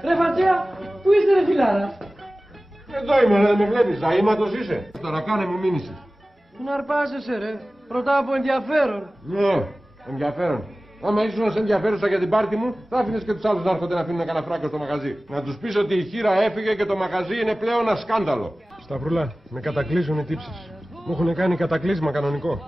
Ρε Φατσέα, πού είστε ρε φιλάρα; Εδώ είμαι, δεν με βλέπεις, αήματος είσαι. Τώρα κάνε μου μήνυση. Πού να αρπάζεσαι ρε, ρωτάω από ενδιαφέρον. Ναι, ενδιαφέρον. Άμα ήσουν σε ενδιαφέρουσα για την πάρτη μου, θα άφηνες και τους άλλους να έρχονται να αφήνουν κανένα φράγκο στο μαγαζί. Να τους πεις ότι η χείρα έφυγε και το μαγαζί είναι πλέον ένα σκάνδαλο. Σταυρούλα, με κατακλείζουν οι τύψεις. Μου έχουν κάνει κατακλείσμα κανονικό.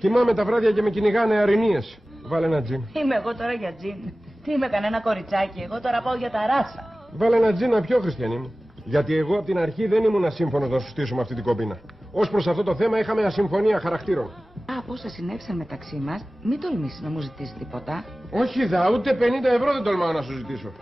Κοιμάμαι τα βράδια και με κυνηγάνε αρινίε. Βάλε ένα τζιν. Είμαι εγώ τώρα για τζιν. Τι είμαι κανένα κοριτσάκι, εγώ τώρα πάω για τα ράσα. Βάλε ένα τζιν πιο χριστιανή μου. Γιατί εγώ από την αρχή δεν ήμουν ασύμφωνο να σου στήσουμε αυτή την κομπίνα. Ω προς αυτό το θέμα είχαμε ασυμφωνία χαρακτήρων. Α, από όσα συνέβησαν μεταξύ μας, μην τολμήσεις να μου ζητήσεις τίποτα. Όχι δα, ούτε 50 ευρώ δεν τολμάω να σου ζητήσω.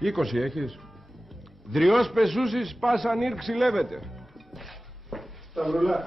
20 έχεις. Δριός πεσούσης πάσα νύρ ξυλεύεται. Σταυρουλά,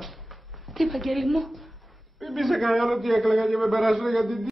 Τι, Βαγγέλη μου. μην πεις σε κανέναν ότι έκλαιγα και με περάσουν για την